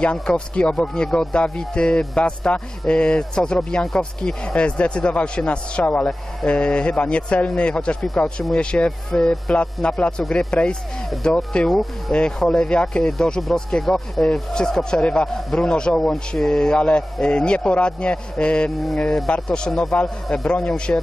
Jankowski, obok niego Dawid e, Basta. E, Co zrobi Jankowski? E, Zdecydował się na strzał, ale e, chyba niecelny, chociaż piłka utrzymuje się na placu gry. Prejs do tyłu, e, Cholewiak e, do Żubrowskiego. E, Wszystko przerywa Bruno Żołądź, ale nieporadnie. Bartosz Nowal, bronią się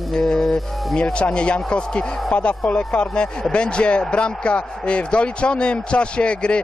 Mielczanie. Jankowski pada w pole karne. Będzie bramka w doliczonym czasie gry.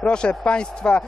Proszę Państwa,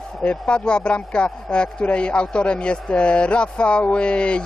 padła bramka, której autorem jest Rafał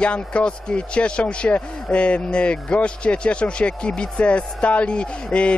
Jankowski. Cieszą się goście, cieszą się kibice Stali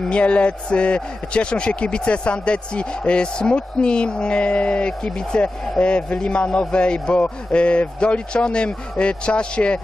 Mielec, e, cieszą się kibice Sandecji, e, smutni e, kibice e, w Limanowej, bo w doliczonym czasie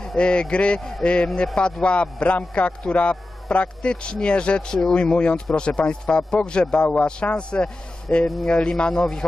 gry padła bramka, która praktycznie rzecz ujmując, proszę Państwa, pogrzebała szansę Limanowi.